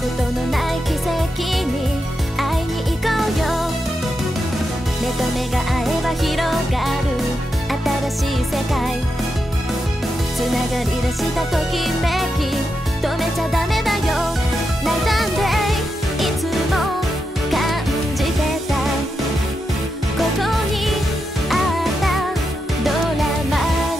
ことのない奇跡に会いに行こうよ。目と目が合えば広がる新しい世界。つながりだしたとき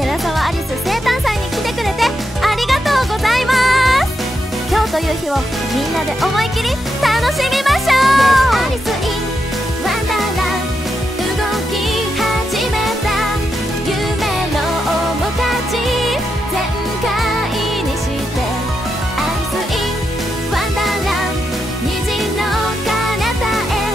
寺沢アリス生誕祭に来てくれてありがとうございます。今日という日をみんなで思い切り楽しみましょう。アリス